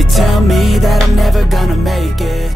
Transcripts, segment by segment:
They tell me that I'm never gonna make it.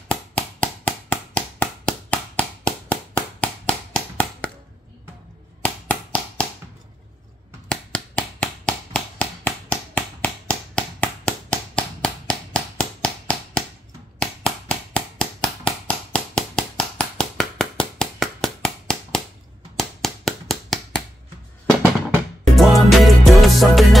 Something